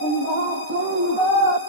kingdom, kingdom,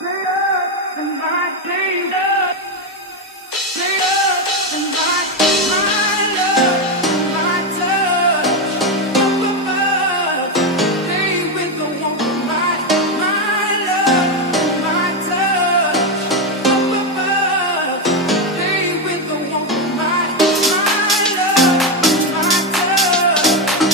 kingdom, kingdom.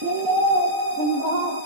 Bring up, bring up,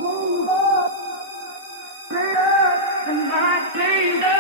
bring up, bring up.